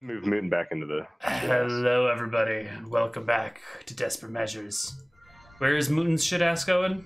Move Mooten back into the. Hello, everybody. Welcome back to Desperate Measures. Where is Mooten's shit ass going?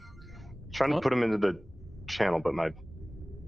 Trying to What? put him into the channel, but my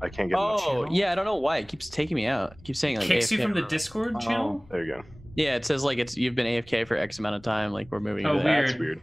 I can't get him. in the Oh, channel. yeah, I don't know why. It keeps taking me out. It keeps saying like Kicks you AFK. from the Discord channel? There you go. Yeah, it says like it's you've been AFK for X amount of time, like we're moving. Oh, into that. That's weird.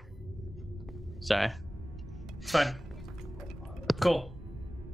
Sorry. It's fine. Cool.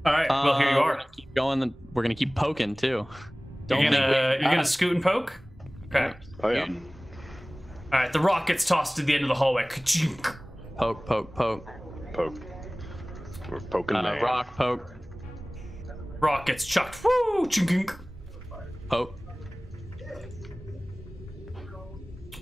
All right. well, here you Uh, are. We're gonna keep going. We're gonna keep poking too. You're gonna you're gonna scoot and poke. Okay. Oh yeah. Dude. All right. The rock gets tossed to the end of the hallway. Ka-chink. poke, poke, poke. Poke. We're poking Uh, man. rock, poke, Rock gets chucked. Woo! Chink. poke.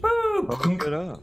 Woo! Poke It up.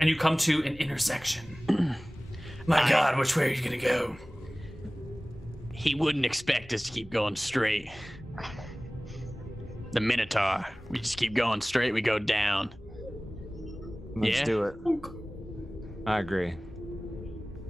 And you come to an intersection. My God, which way are you gonna go? He wouldn't expect us to keep going straight. The Minotaur. We just keep going straight. We go down. Let's Yeah. do it. I agree.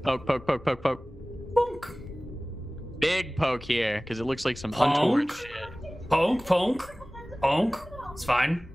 Poke, poke, poke, poke, poke. Bonk. Big poke here, because it looks like some Ponk. untoward shit. Ponk, ponk, ponk. It's fine.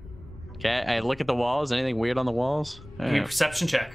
Okay, I look at the walls. Anything weird on the walls? Give me a perception check.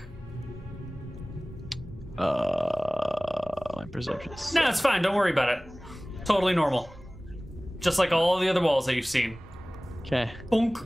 Uh, my perception. No, it's fine. Don't worry about it. Totally normal. Just like all the other walls that you've seen. Okay, Bonk.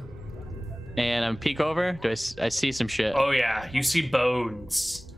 and I'm peek over. Do I see some shit? Oh yeah, you see bones,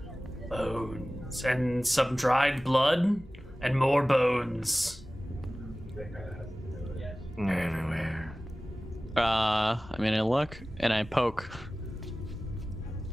bones, and some dried blood, and more bones everywhere. Uh, I mean, I look and I poke.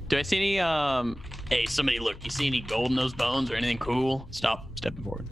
Do I see any? Um. Hey, somebody look. You see any gold in those bones or anything cool? Stop stepping forward.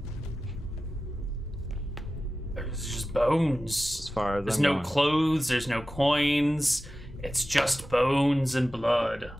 There's just bones. As far as There's I'm no going. clothes. There's no coins. It's just bones and blood.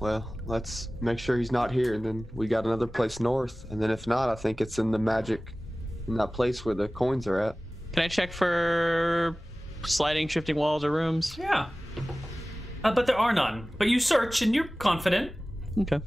Well, let's make sure he's not here, and then we got another place north. And then if not, I think it's in the magic, in that place where the coins are at. Can I check for sliding, shifting walls or rooms? Yeah. Uh, but there are none. But you search and you're confident. Okay.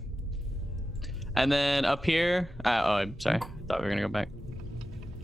And then up here. Uh, oh, I'm sorry. I thought we were gonna go back.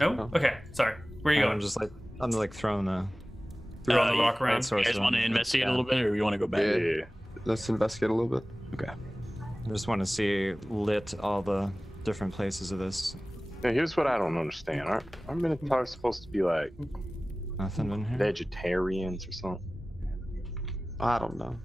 No. Oh. Okay. Sorry. Where are you going? I'm just like I'm like throwing the You're on Uh, the rock around. light source You guys want to on. investigate a little bit, or you want to go back? Yeah. Yeah. Let's investigate a little bit. Okay. I just want to see lit all the different places of this. Now, here's what I don't understand. Aren't aren't Minotaurs supposed to be like Nothing in here. vegetarians or something? I don't know.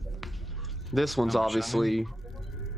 This one's How obviously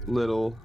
little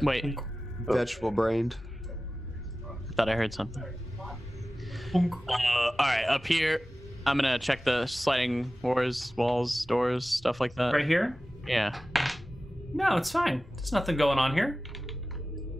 Wait. Vegetable brained. I thought I heard something. Uh, all right, up here. I'm gonna check the sliding doors, walls, doors, stuff like that. Right here? Yeah. No, it's fine. There's nothing going on here.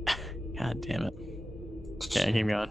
God damn it. Okay, keep going.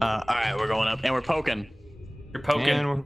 Uh, all right, we're going up, and we're poking. You're poking. And we're,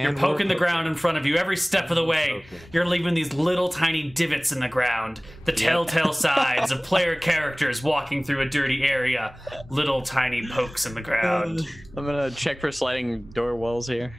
You're and poking the ground in front of you every step of the way. Okay. You're leaving these little tiny divots in the ground, the telltale signs of player characters walking through a dirty area. Little tiny pokes in the ground. I'm gonna check for sliding door walls here.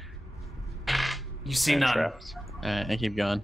You see And none. traps. All right, I keep going,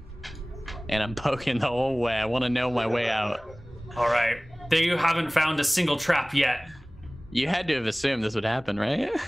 and I'm poking the whole way. I want to know my way out. All right. There you haven't found a single trap yet. You had to have assumed this would happen, right?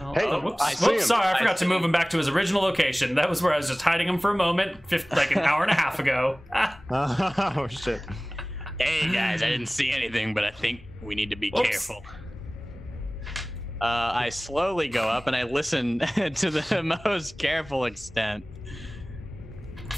Oh, Hey, oh, whoops. I see whoops, him. sorry, I I forgot to move him back to his original location. That was where I was just hiding him for a moment, fif- like an hour and a half ago. oh shit. Hey guys, I didn't see anything, but I think we need to be Whoops. careful. Uh, I slowly go up and I listen to the most careful extent.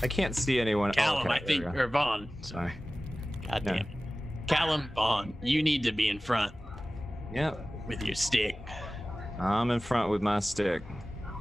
I can't see anyone. oh, Callum, okay, I think, we go. or Vaughn. Sorry. God Yeah. damn it. Callum, Vaughn, you need to be in front Yeah. with your stick. I'm in front with my stick.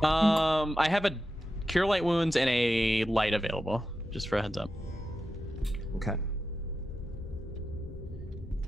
Um, I have a cure light wounds and a light available, just for a heads up. Okay.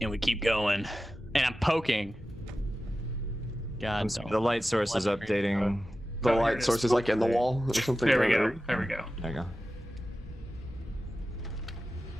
And we keep going, and I'm poking. God, I'm the light source is updating. The Oh, light source is like in the wall or something. there we go. that. There we go. There you go.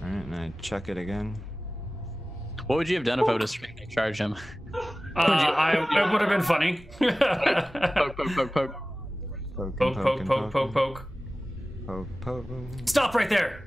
All right, and I check it again. What would you have done if I would have charged him? Uh, I, it would have been funny. poke, poke, poke, poke. Poking, Poke, poke, poke, poke, poke. Poke, poke. Stop right there.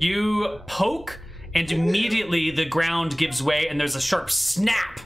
You poke, and immediately the ground gives way, and there's a sharp snap.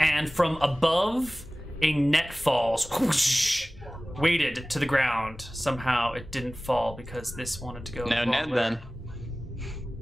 And from above, a net falls whoosh, weighted to the ground. Somehow it didn't fall because this wanted to go. No net way. then.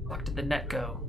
Fuck did the net go?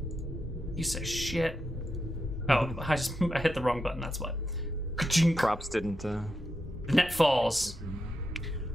You say shit. Oh, I just I hit the wrong button. That's what. Ka-chink. Props didn't. Uh... The net falls.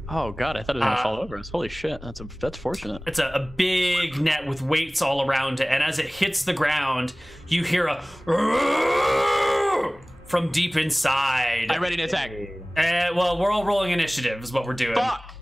Oh god, I thought it was gonna Uh, fall over us. Holy shit, that's a, that's fortunate. It's a, a big net with weights all around it, and as it hits the ground, you hear a from deep inside. I'm ready to attack. Uh, well, we're all rolling initiative, is what we're doing. Fuck!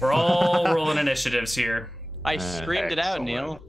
We're all rolling initiatives here. I screamed it out. Neal.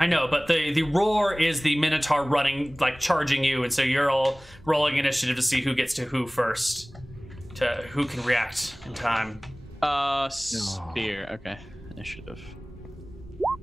I know, but the the roar is the Minotaur running, like charging you, and so you're all rolling initiative to see who gets to who first, to who can react in time. Uh, spear. Okay, initiative.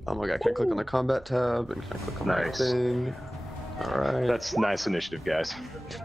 Oh my god, can I click on the combat tab and can I click on Nice. that thing? Alright. That's nice initiative, guys.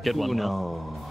Good one. Neal. no.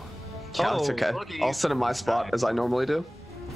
Yeah, that's Oh, okay. look at I'll you. sit in my spot as I normally do.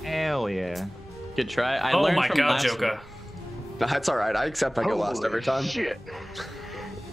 Hell yeah. Good try. I oh learned my from god, last Joka! week. That's alright. I accept I go last every time. Shit.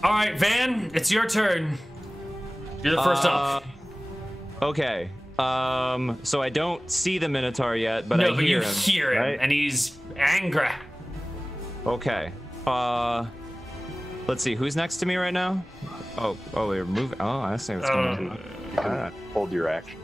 All right, Van, it's your turn. You're the first Uh, up. Okay. Um. So I don't see the Minotaur yet, but No, I but hear you him. hear him, right? and he's angry. Okay. Uh. Let's see. Who's next to me right now? Oh. Oh, we're moving. Oh, I see what's going Uh, on. You can hold your action.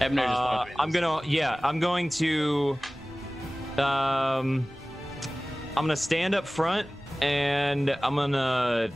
Ebner just Uh, I'm gonna. Yeah. I'm going to. Um. I'm gonna stand up front, and I'm gonna.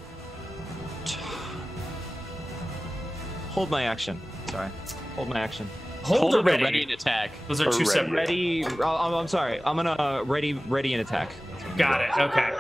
Hold my action. Sorry. Hold my action. Hold, Hold or ready. ready to attack. Those are Or two ready. separate. Ready. oh, I'm, I'm sorry. I'm gonna uh, ready. Ready and attack. Got it. Okay.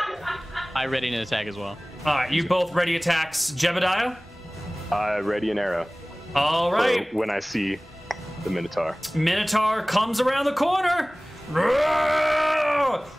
I ready to attack as well. All right, you both ready attacks, Jebediah. Uh, ready an arrow. All right. Or when I see the Minotaur. Minotaur comes around the corner,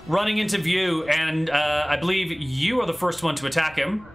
running into view, and uh, I believe you are the first one to attack him.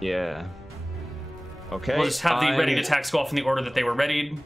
Yeah. Okay. We'll just have the I- ready to attacks go off in the order that they were readied.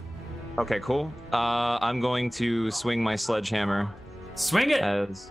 Okay, cool. Uh, I'm going to swing my sledgehammer Swing it. as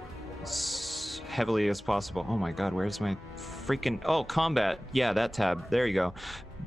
heavily as possible. Oh my god, where's my freaking. Oh, combat. Yeah, that tab. There you go.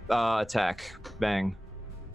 Uh, attack. Bang.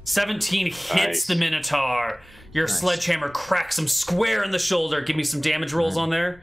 17 hits Nice. the Minotaur. Your Nice. sledgehammer cracks him square in the shoulder. Give me some damage rolls on there.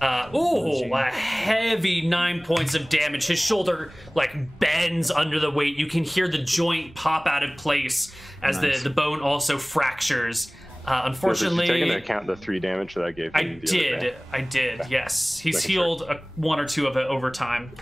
Uh, ooh, a heavy nine points of damage. His shoulder like bends under the weight. You can hear the joint pop out of place as Nice. the, the bone also fractures. Uh, Did you take into unfortunately, account the three damage that I gave I him the other did. I did. Yes, he's Making sure. healed a, one or two of it over time.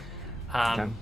Um,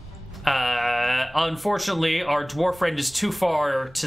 uh, unfortunately, our dwarf friend is too far to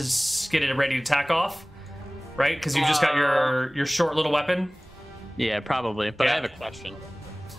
get it ready to attack off, right? Because you've just got your your short little weapon. Yeah, probably. But Yeah. I have a question.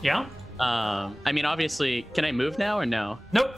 Yeah. Um, I mean, obviously, can I move now or no? Nope.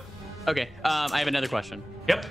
Okay. Um, I have another question. Yep.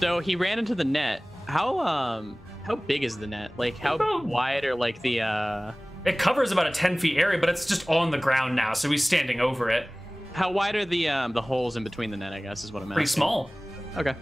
So he ran into the net. How um how big is the net? Like how About- wide or like the uh It covers about a ten feet area, but it's just on the ground now, so he's standing over it. how wide are the um the holes in between the net? I guess is what I'm Pretty asking. small. Okay.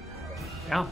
Yeah.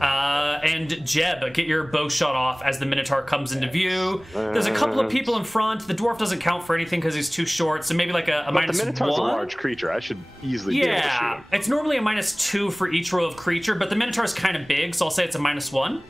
Uh, and Jeb, get your bow shot off as the Minotaur comes into view. There's a couple of people in front. The dwarf doesn't count for anything because he's too short, so maybe like a, a But the Minotaur's one. a large creature. I should easily be able to shoot Yeah, it's normally a minus two for each row of creature, but the Minotaur is kind of big, so I'll say it's a minus one.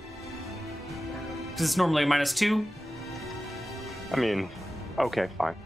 Because it's normally a minus two. I mean, okay, fine.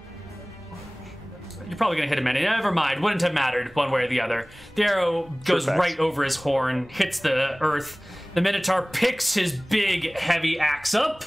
You're probably gonna hit him anyway. Never mind. Wouldn't have mattered one way or the other. The arrow goes right over his horn, hits the earth. The Minotaur picks his big, heavy axe up,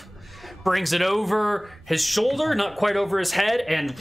brings it over his shoulder, not quite over his head, and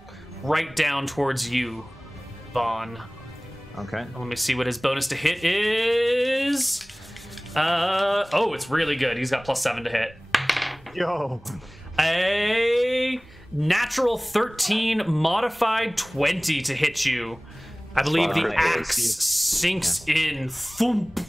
right down towards you, Vaughn. Okay. Let me see what his bonus to hit is. Uh oh, it's really good. He's got plus seven to hit. Yo. A natural 13 modified 20 to hit you. I believe the axe sinks in thump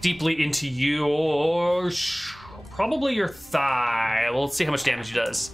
deeply into your sh- probably your thigh. Well, let's see how much damage he does.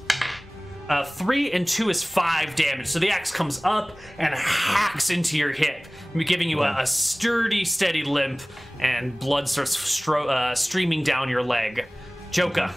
Uh, three and two is five damage. So the axe comes up and hacks into your hip, giving you a, a sturdy, steady limp, and blood starts stro- uh, streaming down your leg. Joka.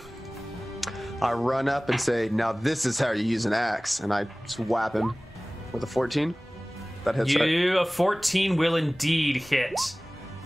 I run up and say, "Now this is how you use an axe," and I just whap him with a 14. That hits right You a 14 will indeed hit.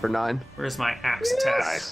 for nine. Where's my axe attack?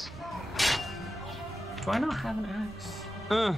Do I not have an axe? Uh,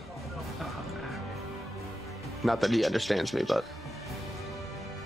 Not that he understands me, but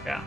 Yeah.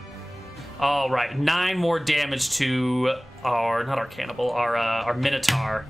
All right, nine more damage to our not our cannibal, our uh, our minotaur.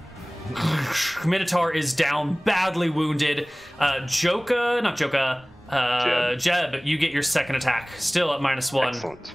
Minotaur is down, badly wounded. Uh, Joka, not Joka. Uh, Jeb. you get your second attack, still at minus one. Excellent.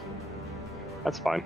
That's fine.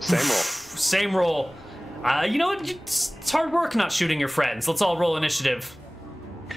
Same roll. Same roll. Uh, you know what? It's hard work not shooting your friends. Let's all roll initiative.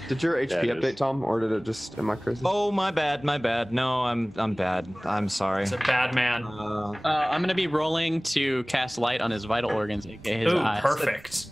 Did your HP Yeah, update, is. Tom, or did it just am I crazy? oh, my bad, my bad. No, I'm I'm bad. I'm sorry. It's a bad man. Uh, Uh, I'm gonna be rolling to cast light on his vital organs, aka his Ooh, eyes. perfect.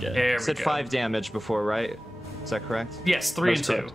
Yeah. There we said go. five damage before, right? Is that correct? Yes, three That's and two.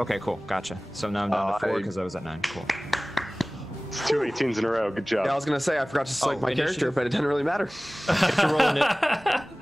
Okay, cool. Gotcha. So now I'm down Uh, to four I- because I was at nine. Cool. It's two 18s in a row. Good job. Yeah, I was gonna say I forgot to select Oh, my initiative. character, but it didn't really matter. If you're rolling it,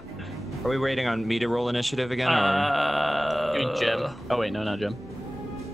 are we waiting on me to roll initiative again? Or? Uh, Doing Jeb. Oh wait, no, not Jeb.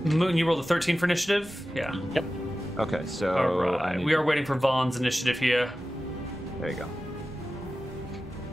Moon, you rolled a 13 for initiative? Yeah. Yep. okay, so All right. I right. need- We are waiting for Vaughn's initiative here. There you go.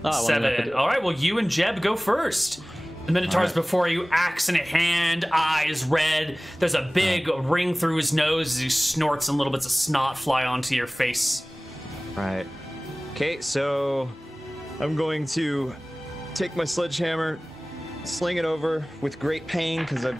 Oh, I wonder if Seven. it- All right, well, you and Jeb go first. The Minotaur's right. before you, axe in hand, eyes red. There's a big ring through his nose as he snorts and little bits of snot fly onto your face. Right. Okay, so I'm going to take my sledgehammer, sling it over with great pain because I've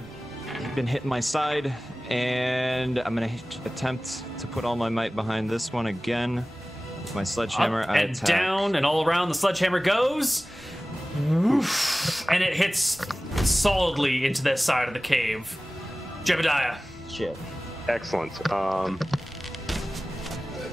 been hitting my side, and I'm gonna hit- attempt to put all my might behind this one again. With my sledgehammer, Up I and attack. down and all around the sledgehammer goes. Woof, and it hits solidly into the side of the cave. Jebediah. Shit. Excellent. Um,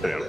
damn.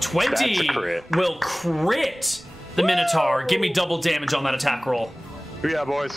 20 crit. will crit the Minotaur. Give me double damage on that attack roll. Yeah, boys.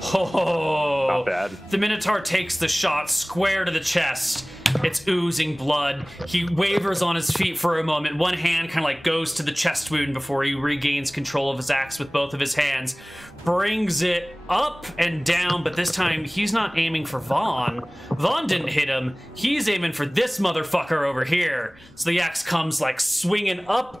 Oh, Not bad. The Minotaur takes the shot square to the chest. It's oozing blood. He wavers on his feet for a moment. One hand kind of like goes to the chest wound before he regains control of his axe with both of his hands. Brings it up and down, but this time he's not aiming for Vaughn. Vaughn didn't hit him. He's aiming for this motherfucker over here. So the axe comes like swinging up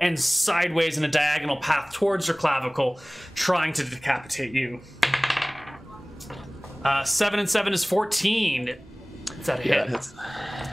and sideways in a diagonal path towards your clavicle, trying to decapitate you. Uh, seven and seven is fourteen. Is that a Yeah, hit? that's,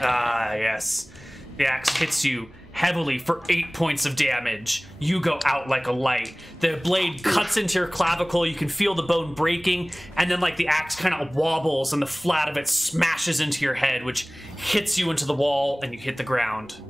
Ah, yes. The axe hits you heavily for eight points of damage. You go out like a light. The blade cuts into your clavicle. You can feel the bone breaking, and then like the axe kind of wobbles, and the flat of it smashes into your head, which hits you into the wall, and you hit the ground.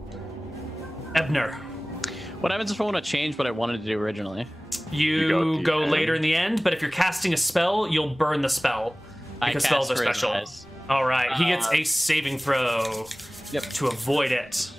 Ebner, What happens if I want to change what I wanted to do originally? you, go go, later in the end, but if you're casting a spell, you'll burn the spell I because cast spells are special. eyes. All right, he gets Uh, a saving throw. Yep. to avoid it.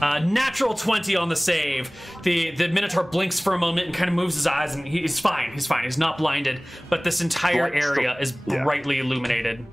Uh, natural 20 on the save. The the Minotaur blinks for a moment and kind of moves his eyes, and he's fine. He's fine. He's not blinded, but this entire area is yeah. brightly illuminated.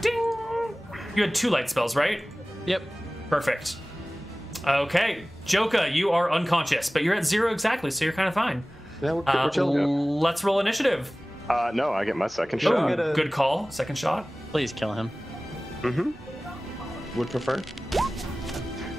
Ding! You had two light spells, right? Yep. Perfect. Okay, Joka, you are unconscious, but you're at zero exactly, so you're kind of fine. yeah, we're, Uh, we're chilling. let's roll initiative. Uh, no, I get my second shot. get a- good call. Second shot. Please kill him. Would prefer.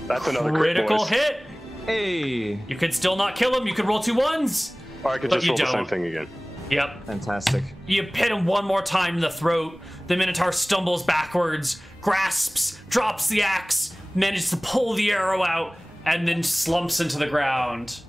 That's another Critical hit. Hey, You could still not kill him. You could roll two ones. Or I could But just you roll the same thing again. Yep. fantastic. You hit him one more time in the throat. The Minotaur stumbles backwards, grasps, drops the axe, manages to pull the arrow out, and then slumps into the ground.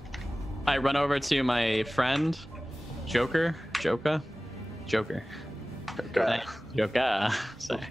I run over to my friend, Joker, Joka, Joker, Joker. I- Joka. Sorry.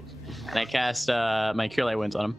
And I cast uh, my Cure Light Wounds on him.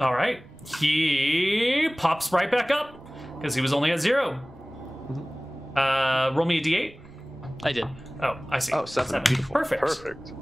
All right. He pops right back up because he was only at zero. Uh, roll me a d8. I did. Oh, I see. Oh, seven. Beautiful. Perfect. Perfect.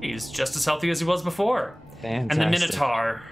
He's just as healthy as he was before. Fantastic. And the Minotaur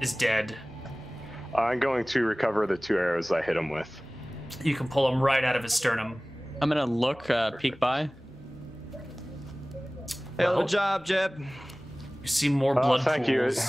is dead. I'm going to recover the two arrows I hit him with. You can pull him right out of his sternum. I'm gonna look, uh, peek by. Hell of a job, Jeb. You see more Oh, blood thank pools. you.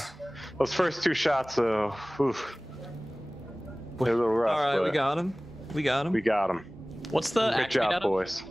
Those first two shots, uh, oof. They're a little rough. All right, we got him. We got him. We got him. What's the Good axe made job, out of? boys.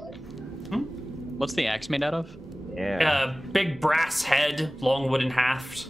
What's the axe made out of? yeah. Uh, big brass head, long wooden haft.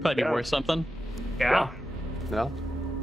Probably be Yeah. worth something. Yeah. No.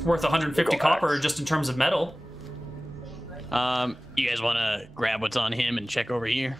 Worth 150 copper axe. just in terms of metal. Um, you guys want to grab what's on him and check over here?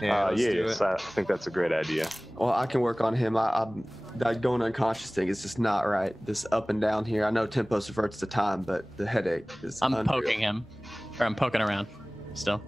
Yeah, uh, let's yes. I think that's a great idea. Well, I can work on him. I, I'm that going unconscious thing is just not right. This up and down here. I know tempo subverts the time, but the headache is. I'm unreal. poking him, or I'm poking around. Still.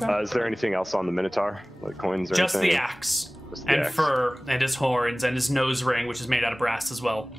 Uh, is there anything else on the Minotaur, like coins or Just anything? the axe. Just the And axe. fur, and his horns, and his nose ring, which is made out of brass as well.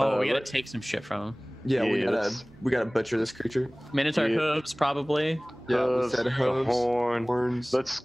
Oh, Uh, we gotta take some shit from him. Yeah, we gotta let's- we gotta butcher this creature. Minotaur Yeah. hooves, probably. Yeah, we said the hooves, horn. horns. Let's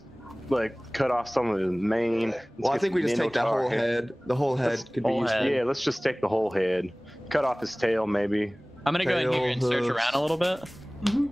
like cut off some of his mane. Well, I think we just take that whole head. The whole head Let's- could be useful. head. Yeah, let's just take the whole head. Cut off his tail, maybe. I'm gonna go in here Tail, and search around a little bit. Mhm.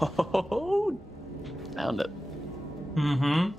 Oh, found it. Mm-hmm.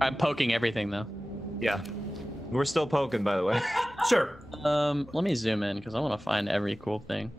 I'm poking everything though. Yeah. We're still poking, by the way. Sure. Um, let me zoom in because I want to find every cool thing.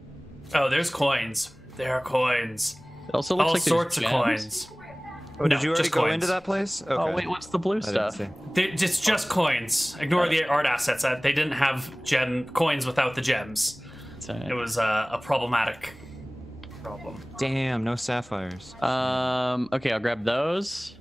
Oh, there's coins. There are coins. It also looks All like sorts of coins. Oh, did you already just go coins. into that place? Okay. Oh wait, what's the blue stuff? They, it's just coins. Ignore the art assets. Uh, They didn't have gem coins without the gems. It's. It was uh, a problematic problem. Damn, no sapphires. Um, okay, I'll grab those.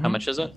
How much is it?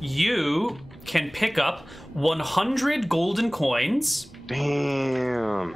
You can pick up 100 golden coins, Damn.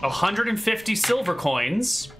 150 silver coins,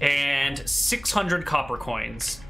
and 600 copper coins.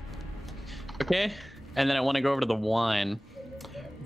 Okay, and then I want to go over to the wine.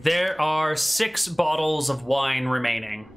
There are six bottles of wine remaining.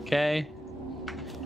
Okay,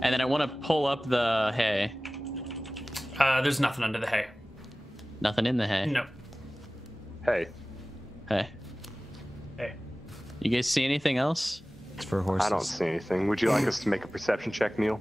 and then I want to pull up the hay. Uh, there's nothing under the hay. Nothing in the hay. No. Hey, Hey, Hey. you guys see anything else? It's for horses. I don't see anything. Would you like us to make a perception check, Neal?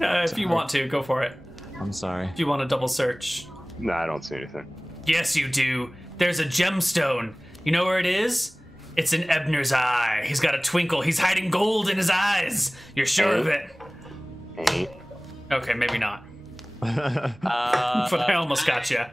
Uh, if you want to, go for it. I'm sorry. If you want to double search. No, I don't see anything. Yes, you do. There's a gemstone. You know where it is? It's in Ebner's eye. He's got a twinkle. He's hiding gold in his eyes. You're sure of it? Ain't. Okay, maybe not. Uh, But I almost got you.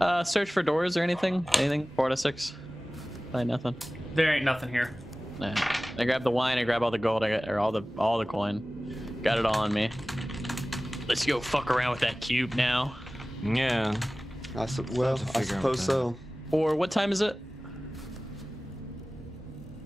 uh, search for doors or anything? Anything? Four to six. Find nothing. There ain't nothing here. Nah. I grab the wine. I grab all the gold. I got or all the all the coin. Got it all on me. Let's go fuck around with that cube now. Yeah. I su- well, I suppose so. Or what time is it?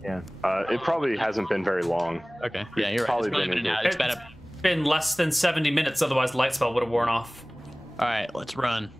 Yeah. Uh, it probably hasn't been very long. Okay. Yeah, you're right. Probably It's probably been been an hour. here. It's been a... Been less than 70 minutes, otherwise the light spell would have worn off. All right, let's run.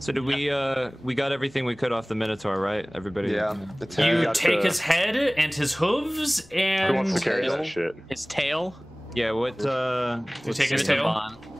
So did we uh we got everything we could off the Minotaur, right? Everybody Yeah, it's You take the- his head and his hooves and. Who and wants to carry tail. that shit? His tail. Yeah, what uh You take his tail? Devon.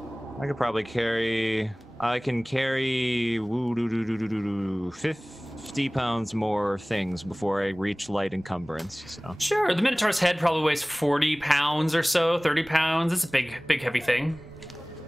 I could probably carry I can carry woo doo doo doo doo doo doo 50 pounds more things before I reach light encumbrance. So Sure, the Minotaur's head probably weighs 40 pounds or so, 30 pounds. It's a big, big, heavy thing.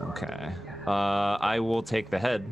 okay. Uh I will take the head.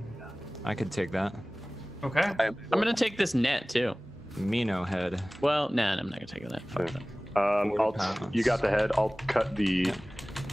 I could take that. Okay. I'm gonna take this net too. Mino head. Well, nah, I'm not gonna take that. Fuck that. Um, I'll, you got the head. I'll cut the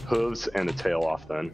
hooves and the tail off then.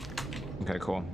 Okay, cool.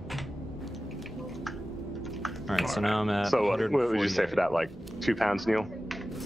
All right, so now I'm at. So uh, what would you say for that? Like two pounds, Neal?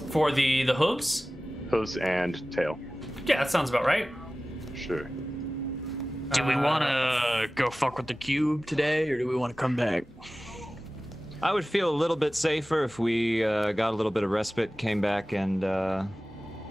For the the hooves? Hooves and tail. Yeah, that sounds about right. Sure. Do we Uh, want to go fuck with the cube today, or do we want to come back? I would feel a little bit safer if we uh, got a little bit of respite, came back and uh,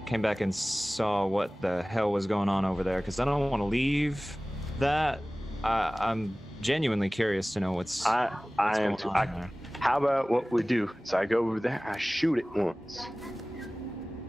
came back and saw what the hell was going on over there. Because I don't want to leave that. I, I'm genuinely curious to know what's. I what's I am going too. on I, there. how about what we do? So I go over there. I shoot it once.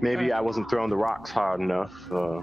Maybe I wasn't throwing the rocks hard enough. Uh,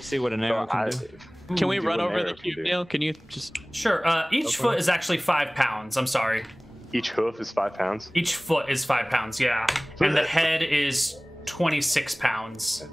See what an so arrow can I, do. Can we do run over the arrow can cube. Neal? Can you just? Sure. Uh, each foot is actually five pounds. I'm sorry. Each hoof is five pounds. Each foot is five pounds. Yeah, and the head is 26 pounds.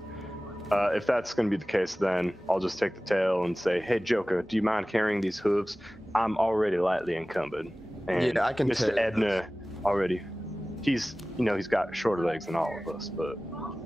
Uh, if that's going to be the case, then I'll just take the tail and say, "Hey, Joker, do you mind carrying these hooves? I'm already lightly encumbered." And Yeah, I can Mr. Edna already. He's, you know, he's got shorter legs than all of us, but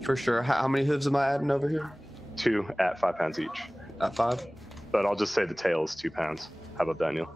For sure. How, how many hooves am I adding over here? two at five pounds each. At five? But I'll just say the tail is two pounds. How about that, Neal?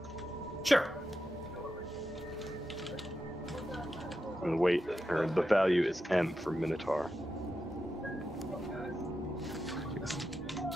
Sure. And the weight or the value is M for Minotaur.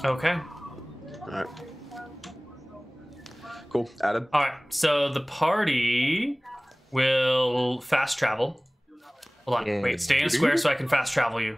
Okay. All right. Cool. Added. All right, so the party will fast travel. Hold on, Yeah. wait, stay in a square so I can fast travel you.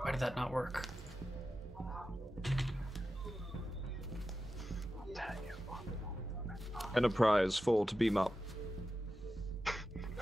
Why did that not work? Enterprise full to beam up.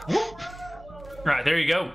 All right, there you go.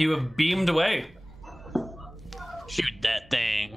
You have beamed away. Shoot that thing.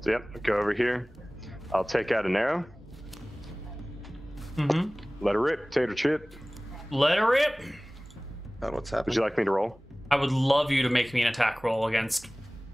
So yep, go over here. I'll take out an arrow. Mm-hmm. Let her rip, tater chip. Let her rip. Oh, what's Would you like me to roll? I would love you to make me an attack roll against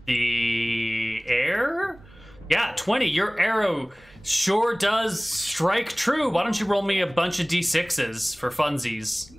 the air. Yeah, 20. Your arrow sure does strike true. Why don't you roll me a bunch of d6s for funsies?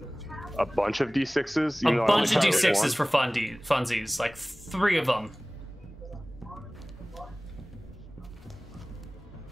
A bunch of d6s. A even though bunch of d6s one? for fun d- funsies, like three of them.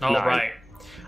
All Nine. right.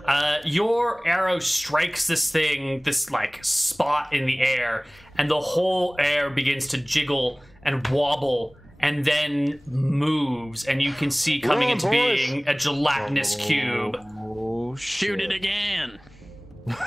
Uh, your arrow strikes this thing, this like spot in the air, and the whole air begins to jiggle and wobble and then moves, and you can see coming on, into boys. being a gelatinous cube. Oh Shoot it again.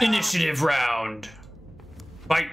Initiative round. Bite.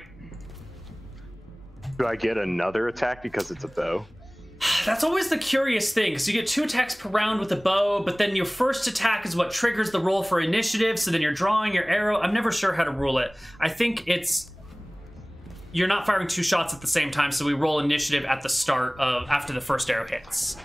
Do I get another attack because it's a bow? That's always the curious thing, because you get two attacks per round with a bow, but then your first attack is what triggers the roll for initiative, so then you're drawing your arrow. I'm never sure how to rule it. I think it's. You're not firing two shots at the same time, so we roll initiative at the start of after the first arrow hits.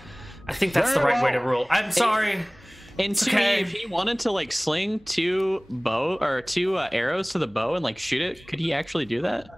I think that's the right way to rule. I'm sorry. And two, okay. if he wanted to like sling two bow or two uh, arrows to the bow and like shoot it, could he actually do that?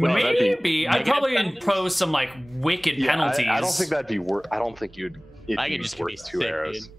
That'd be Maybe I'd probably penalties? impose some like wicked Yeah, penalties. I, don't think that'd be worth. I don't think you'd. It'd I could just be worth two sick, arrows. dude.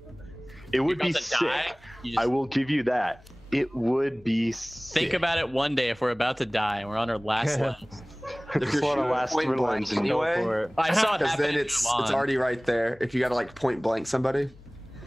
It would be sick. die, just I will give you that. It would be sick. Think about it one day if we're about to die and we're on our last legs. If Just wanna shooting last point three blank lines and anyway, For it. I saw it because then it's it's already right there. If you got to like point blank somebody,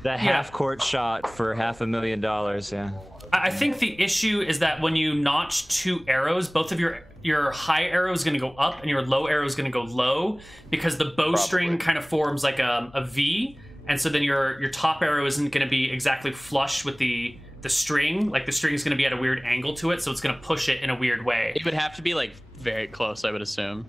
The half court shot for half a million dollars, yeah. I I think the issue is that when you notch two arrows, both of your your high arrow is going to go up and your low arrow is going to go low because the bowstring Probably. kind of forms like a, a V, and so then your your top arrow isn't going to be exactly flush with the the string. Like the string is going to be at a weird angle to it, so it's going to push it in a weird way. It would have to be like very close, I would assume.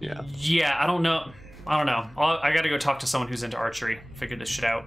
yeah. Yeah, I don't know. I don't know. I'll, I got to go talk to someone who's into archery. Figure this shit out.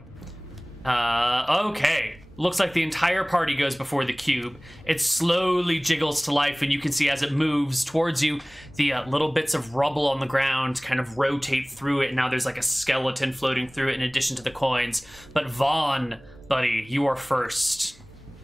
Uh, okay. Looks like the entire party goes before the cube. It slowly jiggles to life, and you can see as it moves towards you, the uh, little bits of rubble on the ground kind of rotate through it. Now there's like a skeleton floating through it in addition to the coins. But Vaughn, buddy, you are first.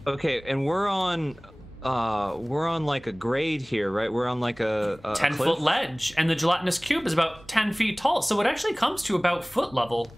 Okay, and we're on uh we're on like a grade here, right? We're on like a, a a 10 cliff? foot ledge, and the gelatinous cube is about 10 feet tall, so it actually comes to about foot level.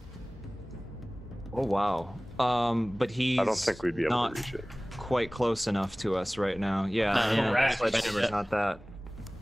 Oh wow. Um but he's I don't think we'd be able not to reach it. quite close enough to us right now. Yeah, No, yeah. correct. Sledgehammer's not that.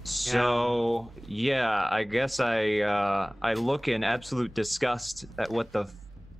So yeah, I guess I uh I look in absolute disgust at what the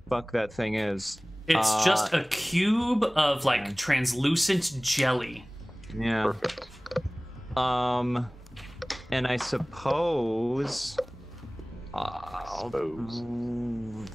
fuck that thing is. It's Uh, just a cube of like translucent jelly. Yeah. Perfect. Um, and I suppose. Uh,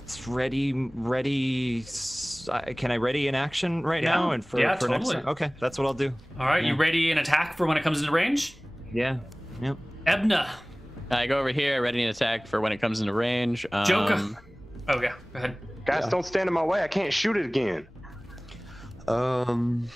it's ready, ready. s- I- Can I ready in action right Yeah. now? And for, Yeah, for next totally. time? Okay, that's what I'll do. All right, you ready in attack for when it comes into range? Yeah. Yep. Ebner, I go over here, ready an attack for when it comes into range. Um, Joker. Oh yeah, go ahead. Guys, Yeah. don't stand in my way. I can't shoot it again. Um,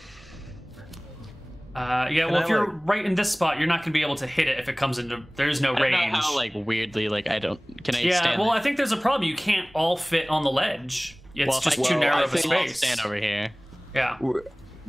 Uh, yeah, well, I, if you're like- right in this spot, you're not gonna be able to hit it if it comes into. There's no range. I don't know range. how like weirdly like I don't can I yeah, stand well, there? I think there's a problem. You can't all fit on the ledge. It's Well, just I- too well, narrow I of a think I'll stand over here. Yeah.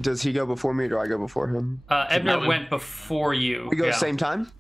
does he go before me or do I go before him? Uh, Ebner would- went before you. We go yeah. same time.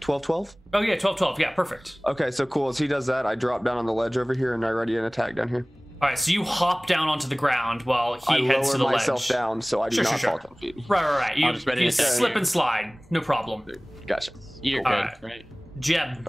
12 12? Oh yeah, 12 12. Yeah, perfect. Okay, so cool. As he does that, I drop down on the ledge over here and I ready an attack down here. All right, so you hop down onto the ground while he I heads to the ledge. I myself down so I do Sure, not sure, fall sure. 10 feet. Right, right, right. You, I'll just ready you to slip and slide. No problem. Gotcha. You're All good, right. right? Jeb.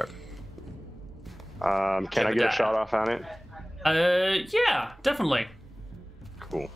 Um, can I get a that. shot off on it? Uh, yeah, definitely. Cool.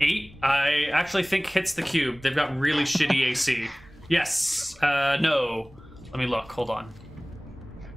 Eight. I actually think hits the cube. They've got really shitty AC. Yes. Uh, no. Let me look. Hold on.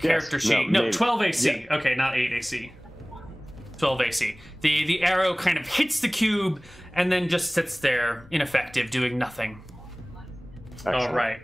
Character no, sheet. No, maybe. 12 AC. Okay, not 8 AC. 12 AC. The the arrow kind of hits the cube and then just sits there, ineffective, doing nothing. All Excellent. right.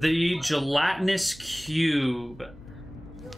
The gelatinous cube.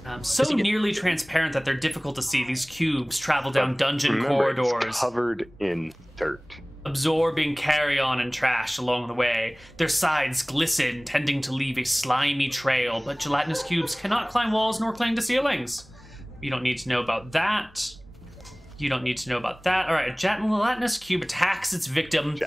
Um, so get- nearly transparent that they're difficult to see. These cubes travel down dungeon Remember, it's corridors, covered in dirt. Absorbing carrion and trash along the way. Their sides glisten, tending to leave a slimy trail, but gelatinous cubes cannot climb walls nor cling to ceilings. You don't need to know about that. You don't need to know about that. All right, a gelatinous cube attacks its victim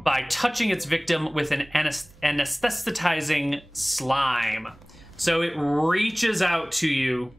by touching its victim with an anes- anesthetizing slime. So it reaches out to you,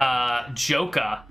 uh, Joka,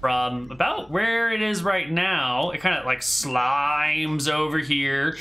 from about where it is right now. It kind of like slimes over here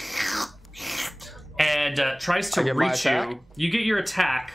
and uh, tries to I get my reach you. You get your attack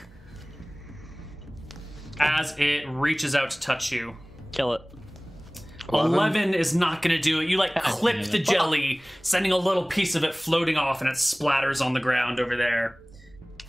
as it reaches out to touch you. Kill it. 11 is not going to do it. You like clip the jelly, sending a little piece of it floating off, and it splatters on the ground over there.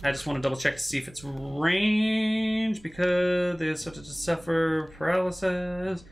I just want to double check to see if it's range because they start to suffer paralysis.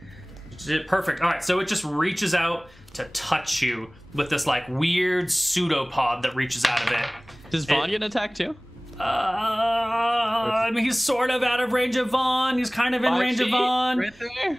Perfect. All right, so it just reaches out to touch you with this like weird pseudopod that reaches out of it. Does Vaughn get an attack too? Uh, I mean, he's sort of out of range of Vaughn. He's kind of in range of Vaughn. Right there.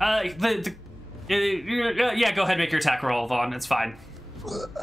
Uh, the, the uh, yeah, go ahead, make your attack roll, Vaughn. It's fine.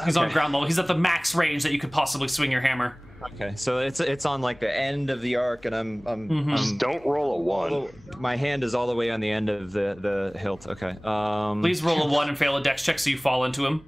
He's on ground level. He's at the max range that you could possibly swing your hammer. Okay, so it's it's on like the end of the arc, and I'm I'm, Mm-hmm. I'm Don't roll a one. my hand is all the way on the end of the the hilt. Okay. Um. Please roll a one and fail a dex check so you fall into him.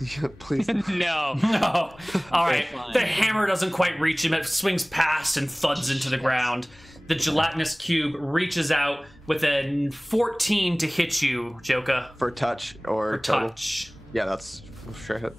Yeah, Please. No. No. All right. fine. The hammer doesn't quite reach him. It swings past and thuds into the ground. The gelatinous cube reaches out with a 14 to hit you, Joka. For touch or For total? touch. Yeah, that's sure hit.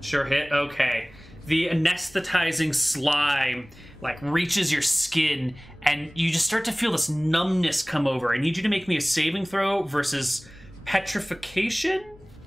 Sure hit. Okay. The anesthetizing slime like reaches your skin, and you just start to feel this numbness come over. I need you to make me a saving throw versus petrification,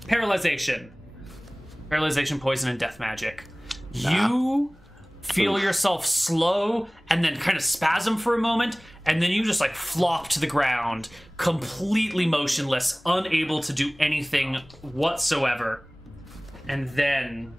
paralyzation, paralyzation, poison, and death magic. You feel yourself slow and then kind of spasm for a moment, and then you just like flop to the ground, completely motionless, unable to do anything whatsoever. And then.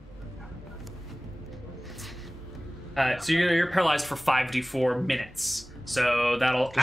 Uh, so you're, you're paralyzed for 5d4 minutes. So that'll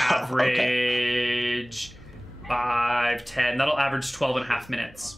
average 5, 10. That'll average 12 and a half minutes.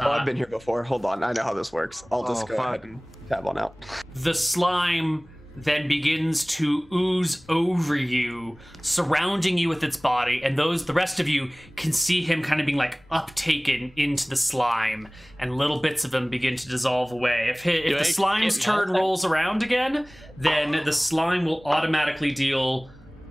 Oh, I've been here before. Hold on, I know how this works. I'll just Oh, go fuck. ahead and tab on out. the slime then begins to ooze over you, surrounding you with its body, and those the rest of you can see him kind of being like uptaken into the slime, and little bits of him begin to dissolve away. If hi- if the I slime's get turn rolls around again, then the slime will automatically deal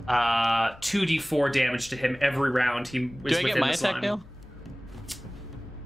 uh 2d4 damage to him every round he is Do I within get my the attack slime. now?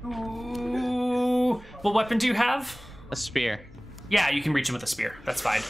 Ooh, what weapon do you have? A spear. Yeah, you can reach him with a spear. That's fine.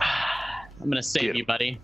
I'm gonna save Get you, him. buddy.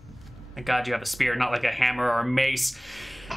Thank God you have a spear, not like a hammer or a mace.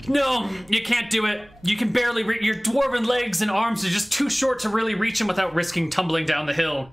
No, you can't do it. You can barely re- your dwarven legs and arms are just too short to really reach him without risking tumbling down the hill.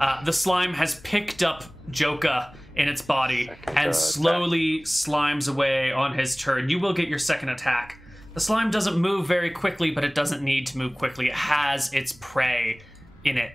Uh, the slime has picked up Joka in its body and uh, slowly slimes away on his turn. You will get your second attack. The slime doesn't move very quickly, but it doesn't need to move quickly. It has its prey in it,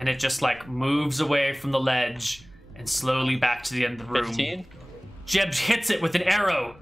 and it just like moves away from the ledge and slowly back to the end of the room. 15. Jeb hits it with an arrow.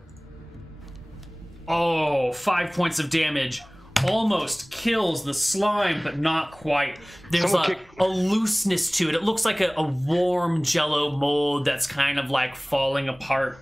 Oh, five points of damage. Almost kills the slime, but not quite. There's Someone a, kick- a looseness to it. It looks like a, a warm jello mold that's kind of like falling apart.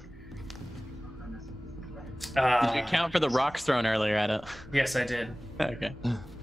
Uh, Did you count for the rocks thrown earlier at it? yes, I did. Okay.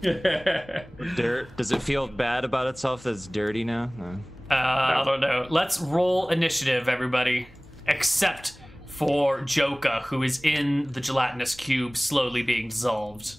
Dirt. Does it feel bad about itself that it's dirty now? No. Uh, I don't know. Let's roll initiative, everybody. Except for Joka, who is in the gelatinous cube, slowly being dissolved.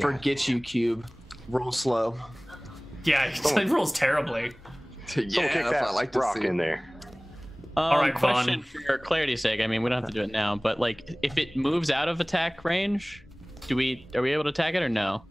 Forget you, cube. Roll slow. Yeah, he rolls terribly. yeah, kick that's I like to rock see. in there. Um, right, Vaughn. question for clarity's sake. I mean, we don't have to do it now, but like, if it moves out of attack range, do we are we able to attack it or no?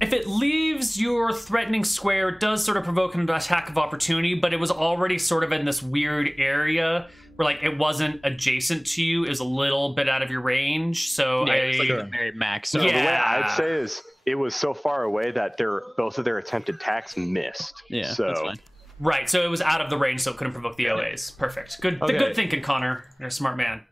If it leaves your threatening square, it does sort of provoke an attack of opportunity, but it was already sort of in this weird area where like it wasn't adjacent to you, it was a little bit out of your range. So Yeah, I, it's like a very max. Yeah. The way I'd say is it was so far away that their both of their attempted attacks missed. Yeah, So that's fine. right, so it was out of the range, so it couldn't provoke the OAs. Perfect. Good, the Okay. good thinking, Connar. You're a smart man.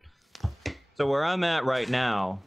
So where I'm at right now,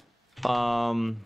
um,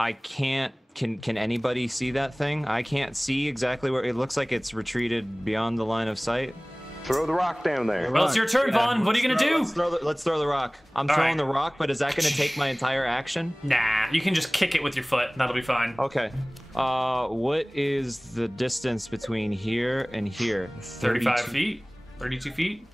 I can't. Can can anybody see that thing? I can't see exactly where it looks like it's retreated beyond the line of sight. throw the rock down there. Well, it's your turn, Vaughn. What are you gonna do? Let's throw the, let's throw the rock. I'm All throwing right. the rock, but is that going to take my entire action? Nah, you can just kick it with your foot. That'll be fine. Okay. Uh, what is the distance between here and here? 35 feet, 32 feet.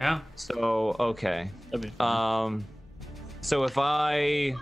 Yeah. So okay. That'd be. Um, so if I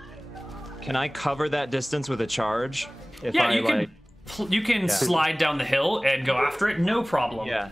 can I cover that distance with a charge? If Yeah, I you like can. You can slide down the hill and go after it. No problem. yeah,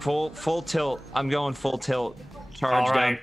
full full tilt. I'm going full tilt. Charge All down.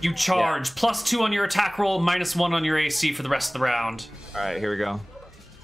You charge plus two on your attack roll, minus one on your AC for the rest of the round. All right, here we go.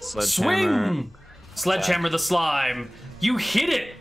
Sledgehammer. Swing! Sledgehammer the slime. You hit it.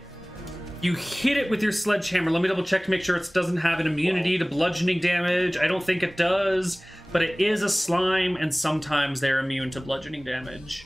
You hit it with your sledgehammer. Let me double check to make sure it doesn't have an immunity to bludgeoning damage. I don't think it does, but it is a slime, and sometimes they're immune to bludgeoning damage.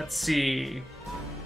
Let's see.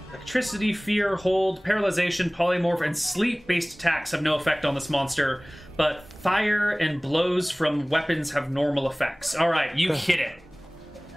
Electricity, fear, hold, paralyzation, polymorph, and sleep based attacks have no effect on this monster, but fire and blows from weapons have normal effects. Alright, you hit it.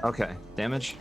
Okay, damage.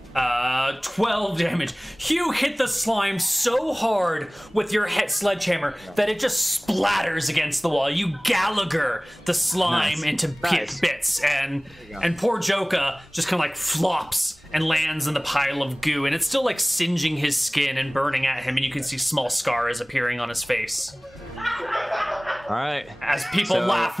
Uh, 12 damage. You hit the slime so hard with your head sledgehammer that it just splatters against the wall. You Gallagher the slime Nice. into bit- bits, and and poor Joka just kind of like flops and lands in the pile of goo, and it's still like singeing his skin and burning at him, and you can see small scars appearing on his face All right. as people So- laugh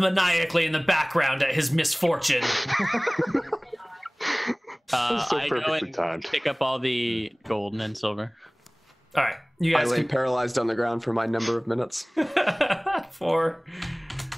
maniacally in the background at his misfortune. Uh, so I go perfectly and timed. pick up all the gold and silver. All right, you guys. I guys lay can paralyzed on the ground for my number of minutes. for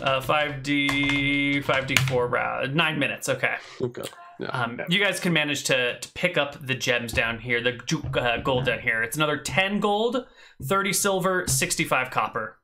uh, 5d 5d4 round nine minutes okay Okay. Yeah. um, you guys can manage to, to pick up the gems down here the uh, gold down here it's another 10 gold 30 silver 65 copper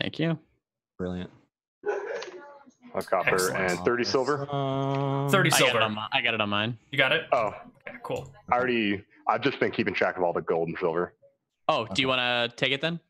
Thank you. Brilliant. A copper Excellent. and 30 silver. Um, 30 I got, silver my, I got it on mine. you got it Oh, okay, cool I already. I've just been keeping track of all the gold and silver. Oh, do you want to take it then?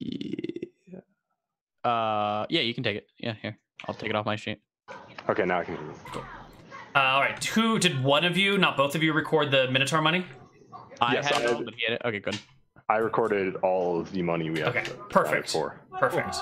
Yeah. Uh, yeah, you can take it. Yeah, here. I'll take it off my sheet. Okay, now I can. uh, all right who did one of you not both of you record the minotaur money I Yes, had I it, did. but he had it. Okay, good. I recorded all of the money we have. Okay, perfect. For. Perfect.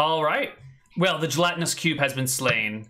All right. Well, the gelatinous cube has been slain.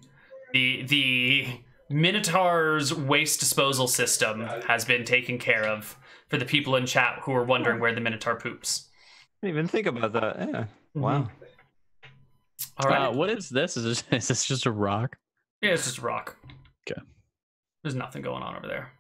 The the Minotaur's waste disposal system has been taken care of for the people in chat who are wondering where the Minotaur poops. I didn't even think about that. Yeah. Wow. All right. Uh, what is this? Is this, is this just a rock? yeah, it's just a rock. Okay. There's nothing going on over there.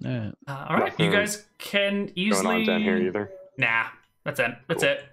Yeah. Uh, all right. You guys can easily. Going easily. on down here either. Nah. That's it. That's Cool. it.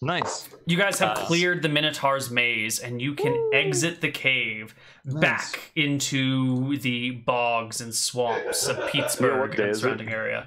Nice. You guys have Nice. cleared the Minotaur's maze, and you can exit the cave back into the bogs and swamps of Yeah, Pittsburgh what day and is it? surrounding area.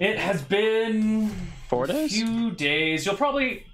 It has been Four a days? few days. You'll probably.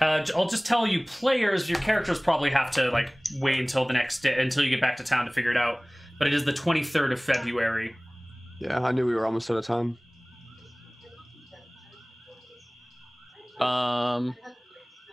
Uh, j- I'll just tell you, players, your characters probably have to like wait until the next day until you get back to town to figure it out. But it is the 23rd of February. yeah, I knew we were almost out of time. Um,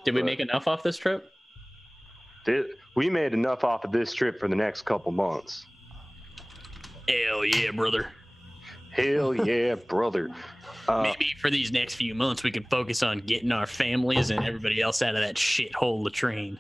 did we But- make enough off this trip? Did, we made enough off of this trip for the next couple months. Hell yeah, brother. Hell yeah, brother. Uh, Maybe for these next few months, we can focus on getting our families and everybody else out of that shithole latrine.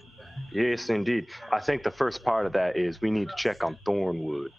yes, indeed. I think the first part of that is we need to check on Thornwood.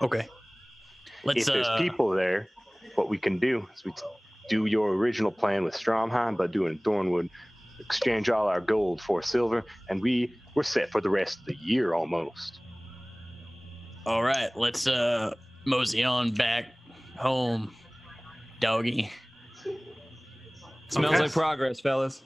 Okay. Let's if there's uh, people there, what we can do is we do your original plan with Stromheim, but doing Thornwood, exchange all our gold for silver, and we we're set for the rest of the year almost. All right, let's uh mosey on back home, doggy. Smells Okay. like progress, fellas.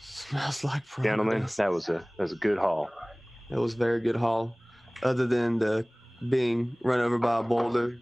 Smells like progress. Gentlemen, progress. that was a that was a good haul. It was a very good haul. Other than the being run over by a boulder,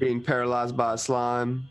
being paralyzed by a slime,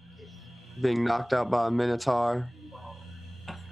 being knocked out by a minotaur.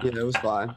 Yeah, it was fine.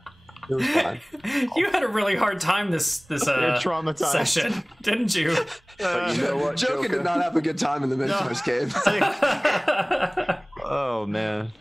It was fine. you had a really hard time this this uh, traumatized. session, didn't you? But you know what, Joka Joka? did not have a good time in the Minotaur's cave. Oh man.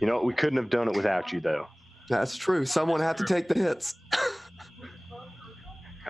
You know what? We couldn't have done it without you, though. That's true. Someone had to take the hits.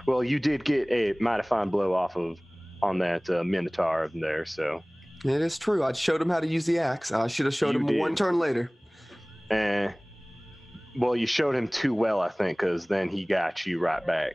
Well, you did get a mighty fine blow off of on that uh, Minotaur in there, so It is true. I showed him how to use the axe. I should have showed You him did. one turn later. eh. Well, you showed him too well, I think, because then he got you right back.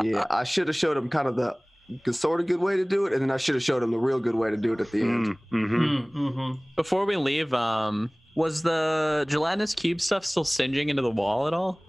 Yeah, I should have showed him kind of the, the sort of good way to do it, and then I should have showed him the real good way to do it at the end. Mm, mm-hmm. mm-hmm. Before we leave, um, was the gelatinous cube stuff still singeing into the wall at all?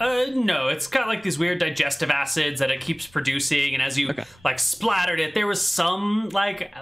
Uh, no, it's got like these weird digestive acids that it keeps producing, and as you Okay. like splattered it, there was some like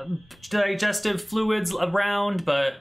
digestive fluids around, but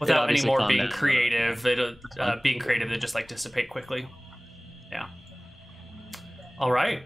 without any more being down. creative, it uh, being creative, they just like dissipate quickly. Yeah. All right.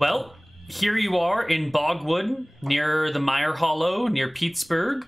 Well, here you are in Bogwood, near the Meyer Hollow, near Pittsburgh.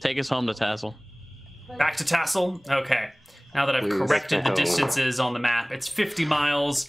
Take us home to Tassel. Back to Tassel. Okay. Now that I've Please. corrected the Oh. distances on the map, it's 50 miles.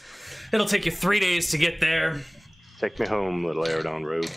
It'll take you three days to get there. Take me home, little Aerodon Road.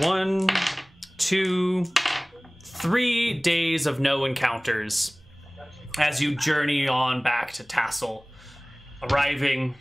One, two, three days of no encounters as you journey on back to Tassel. Arriving,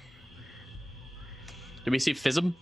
Do we see Fizzum?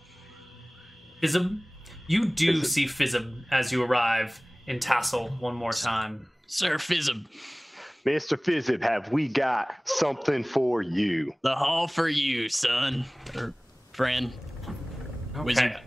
Fizzum. You do Fizzum. see Fizzum as you arrive in Tassel one more time. Sir Fizzum. Mr. Fizzib, have we got something for you? The hall for you, son. Or friend. Wizard.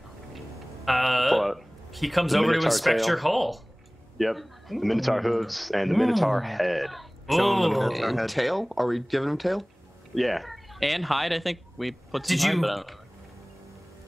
Uh, What? he comes The over to inspect tail. your hull. Yep. The Minotaur hooves and the Minotaur Mm. head. Oh, And tail? Are we giving him tail? Yeah. And hide, I think we put some Did hide, you- but I don't-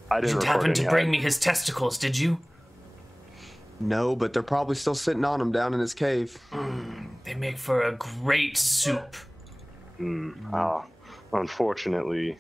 I you didn't record happened to any bring hide. me his testicles, did you? No, but they're probably still sitting on him down in his cave. They make for a great soup. Ah, unfortunately,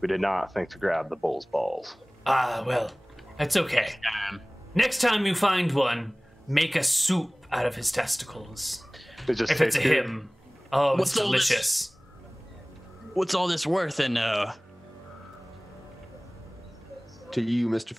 we did not think to grab the bull's balls. Ah, well, that's okay. Next time you find one, make a soup out of his testicles. It just If it's a good. him. Oh, What's it's all this? delicious. What's all this worth in uh To you, Mr.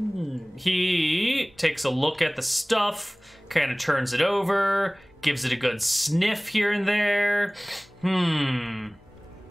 Fizzum. He takes a look at the stuff, kind of turns it over, gives it a good sniff here and there. Hmm.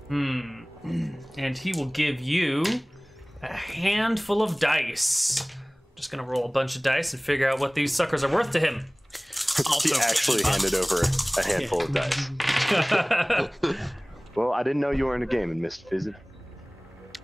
Hmm. And he will give you a handful of dice. Just gonna roll a bunch of dice and figure out what these suckers are worth to him. He also actually handed over a handful of dice. well, I didn't know you were in a game, and Mr. Fizzip.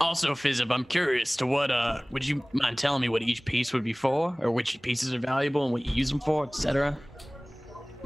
Also Fizzip, I'm curious to what uh would you mind telling me what each piece would be for? Or which pieces are valuable and what you use them for, etc.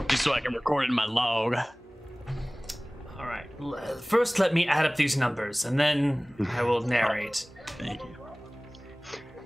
Just so I can record it in my log. All right. First, let me add up these numbers, and then I will narrate. Thank you.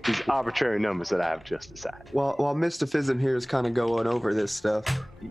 These arbitrary numbers that I have just decided. While, while Mr. Fizzum here is kind of going over this stuff,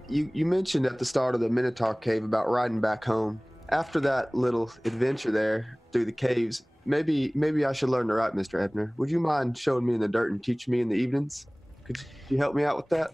you, you mentioned at the start of the Minotaur cave about riding back home. After that little adventure there through the caves, maybe maybe I should learn to write, Mr. Ebner. Would you mind showing me in the dirt and teaching me in the evenings? Could you help me out with that?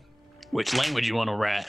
Which language you want to write?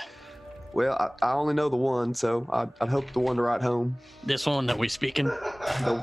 Well, I, I only know the one, so I'd, I'd hope the one to write home. This one that we're speaking?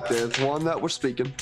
There's one that we're speaking.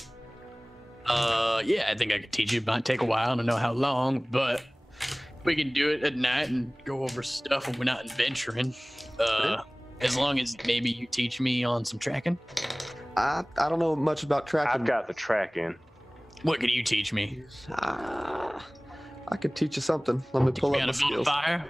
Uh, yeah, I think I could teach you. It might take a while. I don't know how long, but we can do it at night and go over stuff when we're not adventuring. Uh, as long as maybe you teach me on some tracking. I, I don't know much about tracking. I've got the tracking. What can you teach me? Ah, I could teach you something. Let me Teach pull me up how my to build a fire?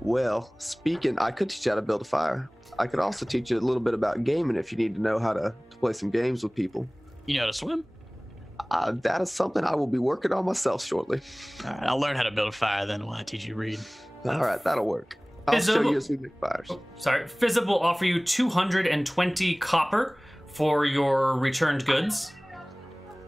Well, speaking, I could teach you how to build a fire. I could also teach you a little bit about gaming if you need to know how to, to play some games with people. You know how to swim? Uh, that is something I will be working on myself shortly. All right, I'll learn how to build a fire then while I teach you to read. All right, that'll work. I'll Is show it- you as we make fires. Sorry, Fizzip will offer you 220 copper for your returned goods.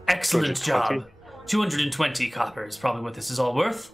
Excellent job. 220 copper is probably what this is all worth.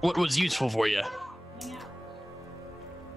What was useful for you?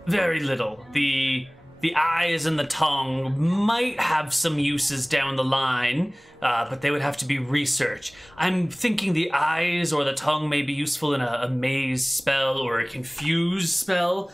very little. The the eyes and the tongue might have some uses down the line, uh, but they would have to be researched. I'm thinking the eyes or the tongue may be useful in a, a maze spell or a confuse spell,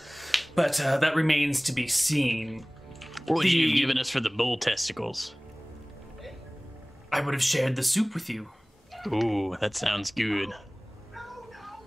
but uh, that remains to be seen. What would you have given us for the bull testicles? I would have shared the soup with you. Ooh, that sounds good.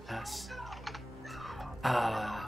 Yes. Uh,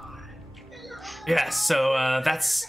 yes, so uh, that's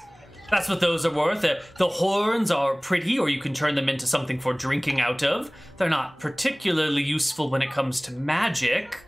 that's what those are worth. Uh, the horns are pretty, or you can turn them into something for drinking out of. They're not particularly useful when it comes to magic,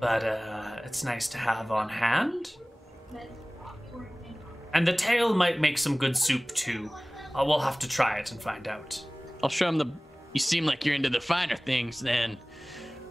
but uh, it's nice to have on hand. And the tail might make some good soup too. Uh, we'll have to try it and find out. I'll show him the. You seem like you're into the finer things. Then,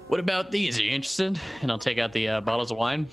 what about these? Are you interested? And I'll take out the uh, bottles of wine.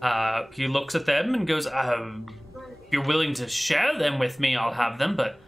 Uh, he looks at them and goes, if you're willing to share them with me, I'll have them, but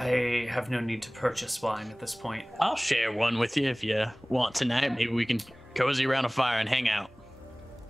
I have no need to purchase wine at this point. I'll share one with you if you want tonight. Maybe we can cozy around a fire and hang out.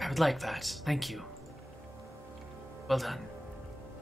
I would like that. Thank you. Well done.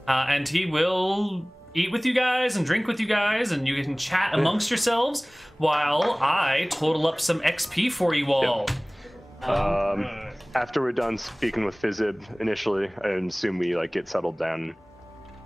Uh, and he will eat with you guys and drink with you guys, and you can chat amongst yourselves while I total up some XP for you all. Um, after we're done speaking with Fizzib initially, I assume we like get settled down,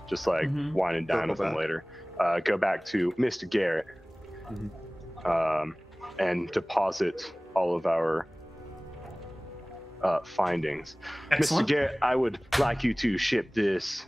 just like wine and dine Circle with him later. Uh, go back to Mr. Garrett, um, and deposit all of our uh, findings. Excellent. Mr. Garrett, I would like you to ship this,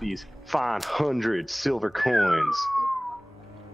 these 500 silver coins,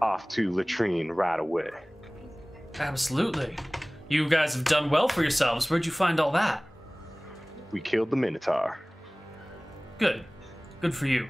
off to Latrine right away. Absolutely. You guys have done well for yourselves. Where'd you find all that? We killed the Minotaur. Good. Good for you.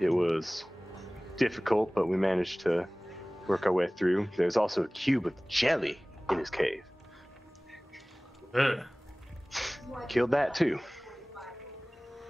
It was difficult, but we managed to work our way through. There's also a cube of jelly in his cave. Ugh. Killed that too.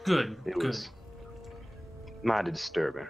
Good. It good. was mighty disturbing.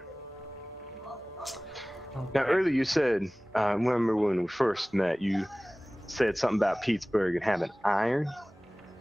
Now, earlier you said, uh, I remember when we first met, you said something about Pittsburgh and having iron.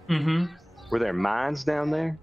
Mm-hmm. Were there mines down there?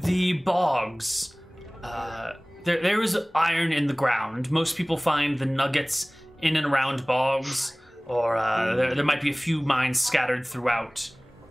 The bogs. Uh, there, there is iron in the ground. Most people find the nuggets in and around bogs, or uh, there, there might be a few mines scattered throughout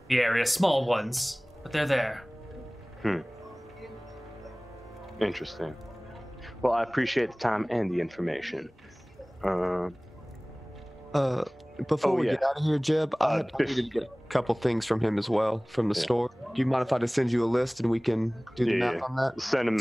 the area, small ones, but they're there. Hmm. Interesting. Well, I appreciate the time and the information. Uh, Uh, before Oh, we yeah. get out of here, Jeb, I, Uh, I Biff. needed to get a couple things from him as well from the Yeah. store. Do you mind if I just send you a list and we can do the Yeah, math yeah. on that? send him.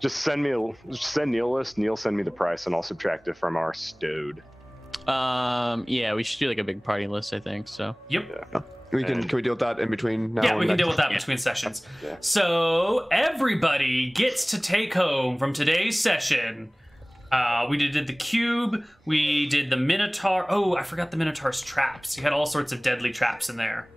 Just send me a just send Neil a list. Neil send me the price, and I'll subtract it from our stowed. Um, yeah, we should do like a big party list. I think so. Yep. We can And- can we deal with that in between now? Yeah, and we can next- deal with that Yeah. between sessions. Yeah. So everybody gets to take home from today's session. Uh, we did, did the cube. We did the minotaur. Oh, I forgot the minotaur's traps. You had all sorts of deadly traps in there.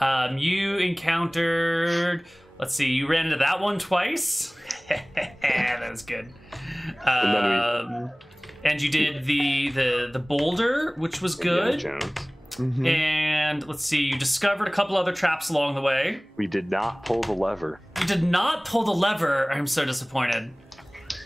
Um, you encountered. Let's see. You ran into that one twice. that was good. then we- Um, and you did the the the boulder, which was Indiana good. Jones. Mhm. And let's see. You discovered a couple other traps along the way. We did not pull the lever. You did not pull the lever. I'm so disappointed.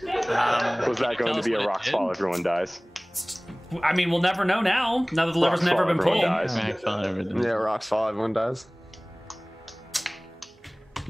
Um, Was that going to be a rock fall? Everyone dies. I mean, we'll never know now. Now that the lever's Rock's never fall, been everyone pulled. dies. Alright. Yeah, rocks fall, everyone dies.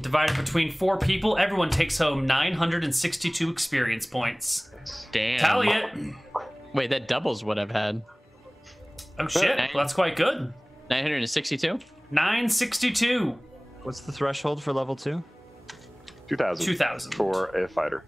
Divided between four people, everyone takes home 962 experience points. Damn. Tally it. Wait, that doubles what I've had. Oh shit, well, that's quite good. 962. 962. What's the threshold for level two? 2000. 2000. For a fighter.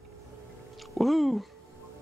Woo!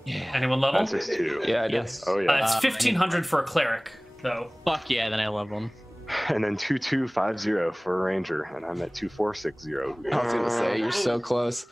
Anyone level? That's two. Yeah, I did. Yes. Oh Uh, yeah. it's 1500 for a cleric, though. Fuck yeah, then I love one. and then 2250 for a ranger, and I'm at 2460. I was gonna say you're so close.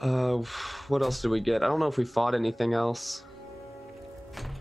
Uh, what else did we get? I don't know if we fought anything else.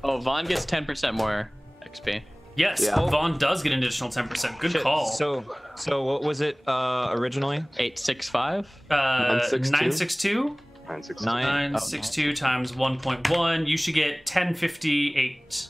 Oh, Vaughn gets 10% more XP. Yes, Yeah. Vaughn does get an additional 10%. Good Shit, call. So, so what was it uh, originally? 865. uh, 962? 962? 960. Nine. 962 times 1.1. You should get 1058.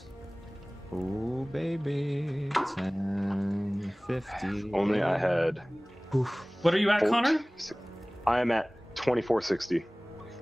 Oh, baby, ten fifty. Only I had What are you at, Connar? I am at 2460.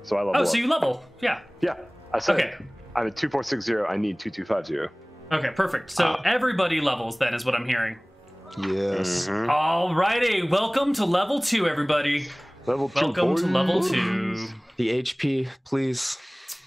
So I level Oh, up. so you level. Yeah. Yeah, I said Okay. I'm at 2460. I need 2250. Okay, perfect. So Ah. everybody levels then is what I'm hearing. Yes. Mhm. Alrighty, welcome to level two, everybody. Level two. Welcome to level two. The HP, please.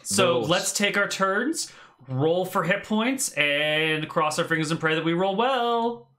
So Those. let's take our turns, roll for hit points, and cross our fingers and pray that we roll well.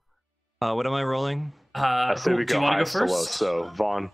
Uh, what am I rolling? Uh, I said who- we do go you want to go highest to low. first? So Vaughn,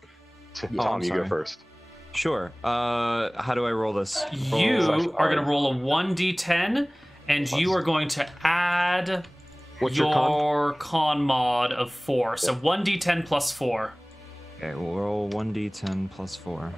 t- Oh, Tom, you go first. Sure. Uh, how do I roll this? You slash are going to roll a 1d10, and you are going to add What's your con? your con mod of 4. So 1d10 plus 4. Okay, we'll roll one d10 plus four.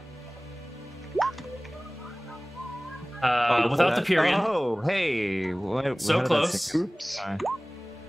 Uh, without the period. Oh, hey. What, So how did that close. Oops. Alright.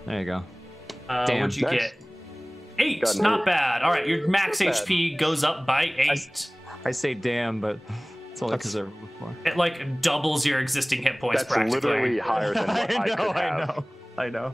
There you go. Uh, Damn, what'd you nice. get? Eight. Got Not eight. bad. All right, your max Not bad. HP goes up by eight. I say damn, but it's only That's- because I rolled before. It like doubles your existing hit points That's practically. literally higher than what I, could have. I know. I know.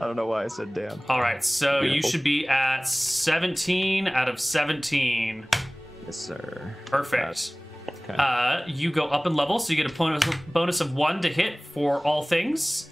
I don't know why I said damn. All right, so you should be at 17 out of 17. Yes, sir. Perfect. Okay. Uh, you go up in level, so you get a bonus bonus of one to hit for all things.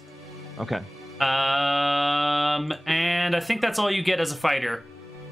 Okay. Um, and I think that's all you get as a fighter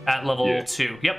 at level Yeah. two. Yep.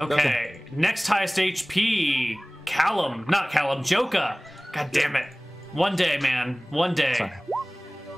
Okay. Next highest HP, Callum, not Callum, Joka. God damn it. One day, man. One day. Sorry.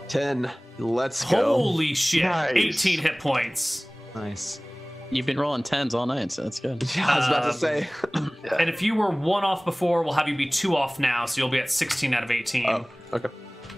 Ten. Let's go. Holy shit. Nice. 18 hit points. Nice. You've been rolling tens all night, so that's good. Yeah, I was about Um, to say. And if you were one off before, we'll have you be two off now, so you'll be at 16 out of 18. oh, okay.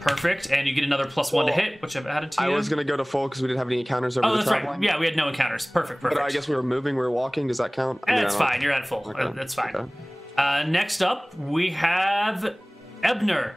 Perfect. And you get another plus one to hit, which I've added to I you. was gonna go to full because we didn't have any encounters over Oh, the that's right. line. Yeah, we had no encounters. Perfect, perfect. But I guess we were moving, we were walking. Does that count? I mean, That's don't- fine. You're at full. Okay. Uh, That's fine. Okay. Uh, next up, we have Ebner.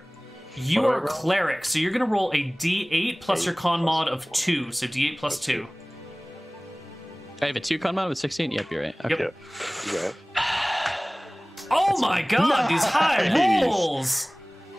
You what are a cleric, so you're going to roll a d8 plus Eight your con plus mod of 2, so d8 plus 2. I have a two con mod with 16. Yep, you're right. Okay. Yep. Yeah. You got it. Oh my god, these high rolls!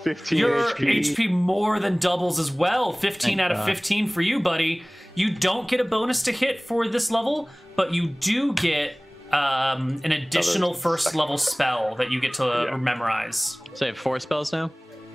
15 Your HP. HP more than doubles as well. 15 Thank out of God. 15 for you, buddy. You don't get a bonus to hit for this level, but you do get um, an additional first second level spell that you get to Yeah. memorize. So you have four spells now.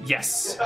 Yes.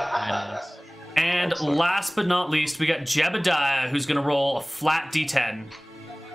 And last but not least, we got Jebediah, who's going to roll a flat d10.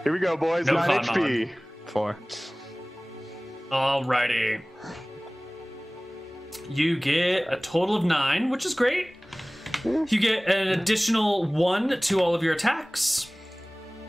Here we go, boys. No 9 con HP. Four. Alrighty. You get a total of nine, which is great. You get an additional one to all of your attacks.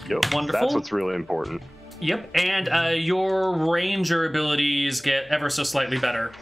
Yep. Wonderful. That's what's really important. Yep, and uh, your ranger abilities get ever so slightly better.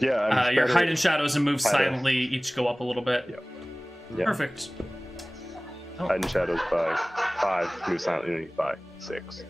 Yeah. Uh, your hide in shadows and move silently each go up a little bit. Yep. Yeah. Perfect. Hide in shadows by five. Move silently by six.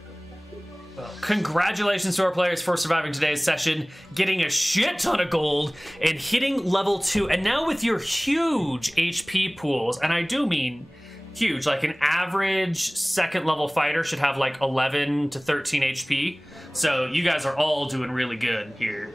Congratulations to our players for surviving today's session, getting a shit ton of gold, and hitting level two. And now with your huge HP pools, and I do mean huge, like an average second level fighter should have like 11 to 13 HP. So you guys are all doing really good here.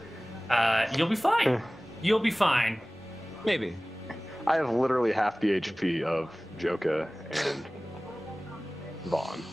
Uh, you'll be fine. You'll be fine. Maybe. I have literally half the HP of Joka and Vaughn.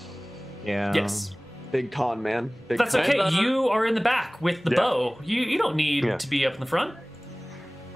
Yeah. Yes. Big con, man. Big That's con. okay. uh, You are in the back with the Yeah. bow. You you don't need Yeah. to be up in the front.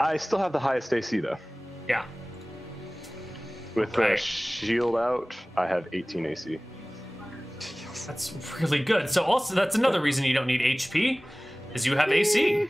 I still have the highest AC though. Yeah. With Okay. the shield out, I have 18 AC. That's really good. So also that's another reason you don't need HP, is you have AC.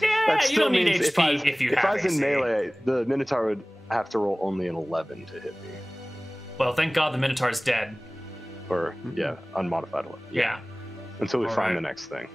Yeah, you don't need HP if, I, if you if have I was AC. in melee, the Minotaur would have to roll only an 11 to hit me. Well, thank God the Minotaur's dead. Or, yeah, unmodified 11. Yeah. Until we All find right. the next thing.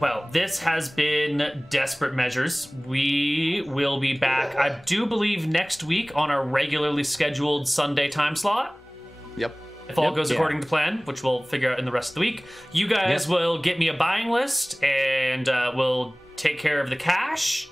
Well, this has been Desperate Measures. We will be back, I do believe, next week on our regularly scheduled Sunday time slot. Yep. If all Yep. goes Yeah. according to plan, which we'll figure out in the rest of the week, you guys Yep. will get me a buying list and uh, we'll take care of the cash.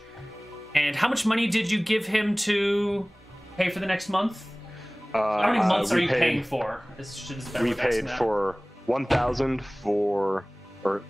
And how much money did you give him to pay for the next month? Uh, How many months we are you paid, paying for? Is, should- is We way of asking paid for 1,000 for, or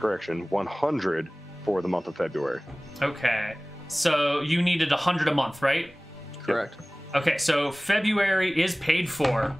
correction, 100 for the month of February. Okay. So you needed a hundred a month, right? Correct. Okay, so February is paid for.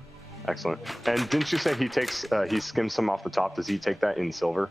Excellent. And didn't you say he takes uh, he skims some off the top? Does he take that in silver?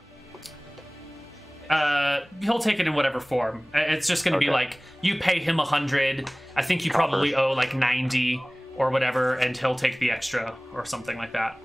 Uh, he'll take it in whatever form. Uh, It's just gonna be like you pay him a hundred. I think you probably owe like ninety or whatever, and he'll take the extra or something like that.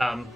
Um,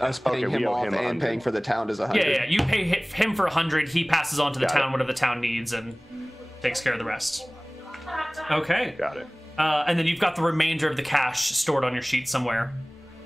Us paying Okay, him owe off him a and hundred. paying for the town is a yeah, hundred. yeah. yeah. You pay him for a hundred. He passes on to the Got it. town whatever the town needs and takes care of the rest. Okay. Got it. Uh, and then you've got the remainder of the cash stored on your sheet somewhere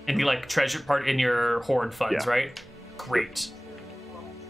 in the like treasure part in your hoard funds, Yeah. right? Great.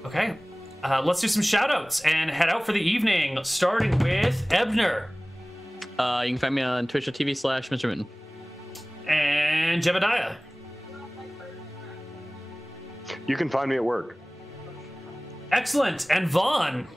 Okay. Uh, let's do some shout outs and head out for the evening, starting with Ebner Uh, you can find me on twitch.tv slash Mr. Mitten. and Jebediah. You can find me at work. Excellent. And Vaughn.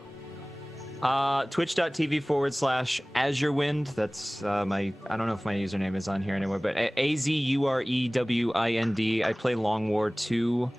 Uh, twitch.tv forward slash Azure Wind. That's uh, my, I don't know if my username is on here anywhere, but A Z U R E W I N D. I play Long War 2.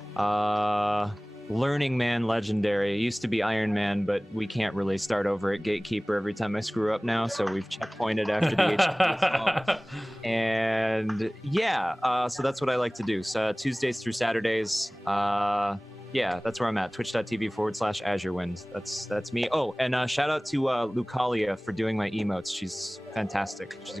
Uh, Learning Man Legendary. It used to be Iron Man, but we can't really start over at Gatekeeper every time I screw up now, so we've checkpointed after the HP. And yeah, uh, so that's what I like to do. So Tuesdays through Saturdays. Uh, yeah, that's where I'm at. Twitch.tv forward slash Azure Wind. That's that's me. Oh, and uh, shout out to uh, Lucalia for doing my emotes. She's fantastic. She's a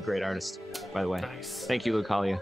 great artist, by the way. nice. Thank you, Lucalia.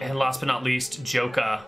And last but not least, Joka.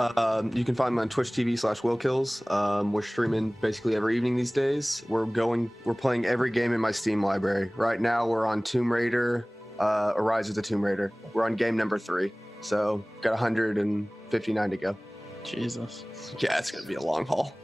Um, you can find me on Twitch TV slash Willkills. Um, we're streaming basically every evening these days. We're going, we're playing every game in my Steam library. Right now, we're on Tomb Raider, uh, Arise of the Tomb Raider. We're on game number three, so got 159 to go. Jesus. Yeah, it's gonna be a long haul.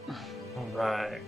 All right.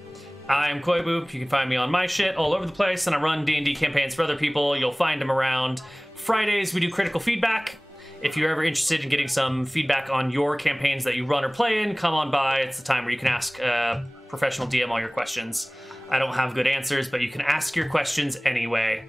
I'm Koibu. You can find me on my shit all over the place, and I run D&D campaigns for other people. You'll find them around. Fridays, we do critical feedback. If you're ever interested in getting some feedback on your campaigns that you run or play in, come on by. It's the time where you can ask a professional DM all your questions. I don't have good answers, but you can ask your questions anyway.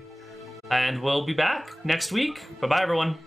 And we'll be back next week. Bye-bye, everyone.